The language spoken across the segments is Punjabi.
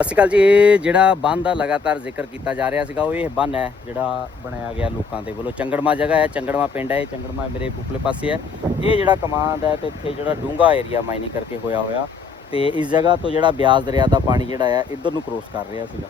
ਸਤਿ ਸ਼੍ਰੀ ਅਕਾਲ ਜੀ, ਇਹ ਜਿਹੜਾ ਬੰਨ ਦਾ ਲਗਾਤਾਰ ਜ਼ਿਕਰ ਕੀਤਾ ਜਾ ਰਿਹਾ ਸੀਗਾ, ਉਹ ਇਹ ਬੰਨ ਹੈ, ਜਿਹੜਾ ਬਣਾਇਆ ਗਿਆ ਲੋਕਾਂ ਦੇ ਵੱਲੋਂ। ਚੰਗੜਮਾ ਜਗ੍ਹਾ ਹੈ, ਚੰਗੜਮਾ ਪਿੰਡ ਹੈ, ਇਹ ਚੰਗੜਮਾ ਮੇਰੇ ਉਪਰਲੇ ਪਾਸੇ ਹੈ। ਇਹ ਜਿਹੜਾ ਕਮਾਂਦ ਹੈ, ਤੇ ਇੱਥੇ ਜਿਹੜਾ ਡੂੰਗਾ ਏਰੀਆ ਮਾਈਨਿੰਗ ਕਰਕੇ ਹੋਇਆ ਹੋਇਆ। ਤੇ ਇਸ ਜਗ੍ਹਾ ਤੋਂ ਜਿਹੜਾ ਬਿਆਸ ਦਰਿਆ ਦਾ ਪਾਣੀ ਜਿਹੜਾ ਹੈ, ਇੱਧਰ ਨੂੰ ਕ੍ਰੋਸ ਕਰ ਰਿਹਾ ਸੀਗਾ।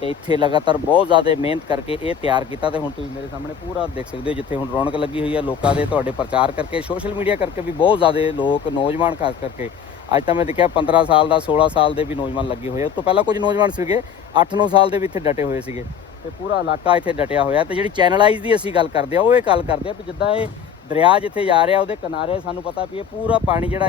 ਤੇ ਇੱਥੇ ਲਗਾਤਾਰ ਬਹੁਤ ਜ਼ਿਆਦਾ ਮਿਹਨਤ ਕਰਕੇ ਇਹ ਤਿਆਰ ਕੀਤਾ ਤੇ ਹੁਣ ਤੁਸੀਂ ਮੇਰੇ ਸਾਹਮਣੇ ਪੂਰਾ ਦੇਖ ਸਕਦੇ ਹੋ, ਜਿੱਥੇ ਹੁਣ ਰੌਣਕ ਲੱਗੀ ਹੋਈ ਹੈ, ਲੋਕਾਂ ਦੇ ਤੁਹਾਡੇ ਪ੍ਰਚਾਰ ਕਰਕੇ ਸੋਸ਼ਲ ਮੀਡੀਆ ਕਰਕੇ ਵੀ ਬਹੁਤ ਜ਼ਿਆਦਾ ਲੋਕ, ਨੌਜਵਾਨ ਖਾਸ ਕਰਕੇ ਅੱਜ ਤਾਂ ਮੈਂ ਦੇਖਿਆ 15 ਸਾਲ ਦਾ 16 ਸਾਲ ਦੇ ਵੀ ਨੌਜਵਾਨ ਲੱਗੇ ਹੋਏ ਆ। ਉਸ ਤੋਂ ਪਹਿਲਾਂ ਕੁਝ ਨੌਜਵਾਨ ਸੀਗੇ 8-9 ਸਾਲ ਦੇ ਵੀ ਇੱਥੇ ਡਟੇ ਹੋਏ ਸੀਗੇ। ਤੇ ਪੂਰਾ ਇਲਾਕਾ ਇੱਥੇ ਡਟਿਆ ਹੋਇਆ ਤੇ ਜਿਹੜੀ ਚੈਨਲਾਈਜ਼ ਦੀ ਅਸੀਂ ਗੱਲ ਕਰਦੇ ਆ, ਉਹ ਇਹ ਗੱਲ ਕਰਦੇ ਆ ਵੀ ਜਿੱਦਾਂ ਇਹ ਦਰਿਆ ਜਿੱਥੇ ਜਾ ਰਿਹਾ, ਉਹਦੇ ਕਿਨਾਰੇ ਸਾਨੂੰ ਪਤਾ ਵੀ ਇਹ ਪੂਰਾ ਪਾਣੀ ਜਿਹੜਾ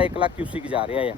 1 ਲੱਖ ਕਿਊਸਿਕ ਜਾ ਰਿਹਾ ਆ।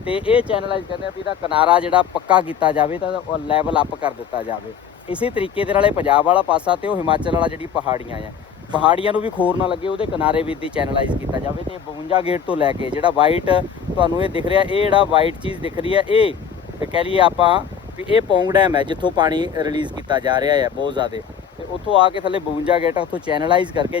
ਤੇ ਇਹ ਚੈਨਲਾਈਜ਼ ਕਹਿੰਦੇ ਆ ਵੀ ਇਹਦਾ ਕਿਨਾਰਾ ਜਿਹੜਾ ਪੱਕਾ ਕੀਤਾ ਜਾਵੇ, ਤਾਂ ਉਹ ਲੈਵਲ ਅਪ ਕਰ ਦਿੱਤਾ ਜਾਵੇ। ਇਸੇ ਤਰੀਕੇ ਦੇ ਨਾਲ ਇਹ ਪੰਜਾਬ ਵਾਲਾ ਪਾਸਾ ਤੇ ਉਹ ਹਿਮਾਚਲ ਵਾਲਾ ਜਿਹੜੀ ਪਹਾੜੀਆਂ ਆ। ਪਹਾੜੀਆਂ ਨੂੰ ਵੀ ਖੋਰ ਨਾ ਲੱਗੇ, ਉਹਦੇ ਕਿਨਾਰੇ ਵੀ ਦੀ ਚੈਨਲਾਈਜ਼ ਕੀਤਾ ਜਾਵੇ ਤੇ 52 ਗੇਟ ਤੋਂ ਲੈ ਕੇ ਜਿਹੜਾ ਵਾਈਟ ਤੁਹਾਨੂੰ ਇਹ ਦਿਖ ਰਿਹਾ ਇਹ ਜਿਹੜਾ ਵਾਈਟ ਚੀਜ਼ ਦਿਖ ਰਹੀ ਹੈ ਇਹ ਤੇ ਕਹਿ ਲਈਏ ਆਪਾਂ ਵੀ ਇਹ ਪੌਂਗ ਡੈਮ ਹੈ ਜਿੱਥੋਂ ਪਾਣੀ ਰਿਲੀਜ਼ ਕੀਤਾ ਜਾ ਰਿਹਾ ਹੈ ਬਹੁਤ ਜ਼ਿਆਦਾ। ਤੇ ਉੱਥੋਂ ਆ ਕੇ ਥੱਲੇ 52 ਗੇਟ ਆ, ਉੱਥੋਂ ਚੈਨਲਾਈਜ਼ ਕਰਕੇ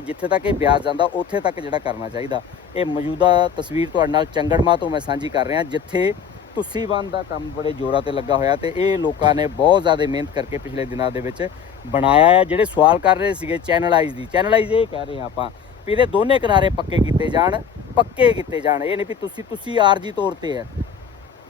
ਜਿੱਥੇ ਤੱਕ ਇਹ ਬਿਆਸ ਜਾਂਦਾ ਉੱਥੇ ਤੱਕ ਜਿਹੜਾ ਕਰਨਾ ਚਾਹੀਦਾ। ਇਹ ਮੌਜੂਦਾ ਤਸਵੀਰ ਤੁਹਾਡੇ ਨਾਲ ਚੰਗੜਮਾ ਤੋਂ ਮੈਂ ਸਾਂਝੀ ਕਰ ਰਿਹਾ ਜਿੱਥੇ ਤੁਸੀਂ ਬੰਦ ਦਾ ਕੰਮ ਬੜੇ ਜ਼ੋਰਾਂ ਤੇ ਲੱਗਾ ਹੋਇਆ ਤੇ ਇਹ ਲੋਕਾਂ ਨੇ ਬਹੁਤ ਜ਼ਿਆਦਾ ਮਿਹਨਤ ਕਰਕੇ ਪਿਛਲੇ ਦਿਨਾਂ ਦੇ ਵਿੱਚ ਬਣਾਇਆ ਹੈ ਜਿਹੜੇ ਸਵਾਲ ਕਰ ਰਹੇ ਸੀਗੇ ਚੈਨਲਾਈਜ਼ ਦੀ। ਚੈਨਲਾਈਜ਼ ਇਹ ਕਹਿ ਰਹੇ ਹਾਂ ਆਪਾਂ ਵੀ ਇਹਦੇ ਦੋਨੇ ਕਿਨਾਰੇ ਪੱਕੇ ਕੀਤੇ ਜਾਣ, ਪੱਕੇ ਕੀਤੇ ਜਾਣ। ਇਹ ਨਹੀਂ ਵੀ ਤੁਸੀਂ ਤੁਸੀਂ ਆਰਜੀ ਤੌਰ ਤੇ ਹੈ।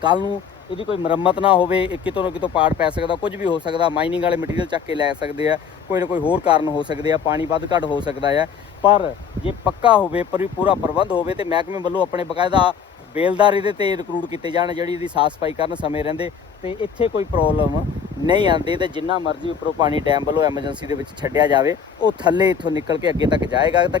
ਕੱਲ ਨੂੰ ਇਹਦੀ ਕੋਈ ਮੁਰੰਮਤ ਨਾ ਹੋਵੇ ਕਿਤੋਂ ਨਾ ਕਿਤੋਂ ਪਾੜ ਪੈ ਸਕਦਾ, ਕੁਝ ਵੀ ਹੋ ਸਕਦਾ ਮਾਈਨਿੰਗ ਵਾਲੇ ਮਟੀਰੀਅਲ ਚੱਕ ਕੇ ਲੈ ਸਕਦੇ ਆ, ਕੋਈ ਨਾ ਕੋਈ ਹੋਰ ਕਾਰਨ ਹੋ ਸਕਦੇ ਆ, ਪਾਣੀ ਵੱਧ ਘੱਟ ਹੋ ਸਕਦਾ ਹੈ ਪਰ ਜੇ ਪੱਕਾ ਹੋਵੇ, ਪਰ, ਪੂਰਾ ਪ੍ਰਬੰਧ ਹੋਵੇ ਤੇ ਮਹਿਕਮੇ ਵੱਲੋਂ ਆਪਣੇ ਬਕਾਇਦਾ ਬੇਲਦਾਰ ਇਹਦੇ ਤੇ ਰਿਕਰੂਟ ਕੀਤੇ ਜਾਣ, ਜਿਹੜੀ ਇਹਦੀ ਸਾਫ਼ ਸਫ਼ਾਈ ਕਰਨ ਸਮੇਂ ਰਹਿੰਦੇ, ਤੇ ਇੱਥੇ ਕੋਈ ਪ੍ਰੋਬਲਮ ਨਹੀਂ ਆਉਂਦੀ ਤੇ ਜਿੰਨਾ ਮਰਜ਼ੀ ਉੱਪਰੋਂ ਪਾਣੀ ਡੈਮ ਵੱਲੋਂ ਐਮਰਜੈਂਸੀ ਦੇ ਵਿੱਚ ਛੱਡਿਆ ਜਾਵੇ, ਉਹ ਥੱਲੇ ਇੱਥੋਂ ਨਿਕਲ ਕੇ ਅੱਗੇ ਤੱਕ ਜਾਏਗਾ, ਤਾਂ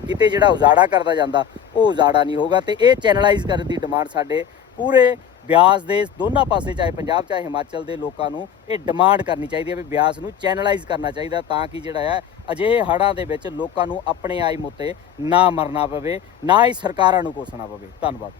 ਕਿਤੇ ਜਿਹੜਾ ਉਜਾੜਾ ਕਰਦਾ ਜਾਂਦਾ, ਉਹ ਉਜਾੜਾ ਨਹੀਂ ਹੋਗਾ ਤੇ ਇਹ ਚੈਨਲਾਈਜ਼ ਕਰਨ ਦੀ ਡਿਮਾਂਡ ਸਾਡੇ ਪੂਰੇ ਬਿਆਸ ਦੇ ਦੋਨਾਂ ਪਾਸੇ, ਚਾਹੇ ਪੰਜਾਬ, ਚਾਹੇ ਹਿਮਾਚਲ ਦੇ ਲੋਕਾਂ ਨੂੰ ਇਹ ਡਿਮਾਂਡ ਕਰਨੀ ਚਾਹੀਦੀ ਹੈ ਵੀ ਬਿਆਸ ਨੂੰ ਚੈਨਲਾਈਜ਼ ਕਰਨਾ ਚਾਹੀਦਾ ਤਾਂ ਕਿ ਜਿਹੜਾ ਹੈ, ਅਜਿਹੇ ਹੜ੍ਹਾਂ ਦੇ ਵਿੱਚ ਲੋਕਾਂ ਨੂੰ ਆਪਣੇ ਆਈ ਮੁੱਤੇ ਨਾ ਮਰਨਾ ਪਵੇ, ਨਾ ਹੀ ਸਰਕਾਰਾਂ ਨੂੰ ਕੋਸਣਾ ਪਵੇ। ਧੰਨਵਾਦ।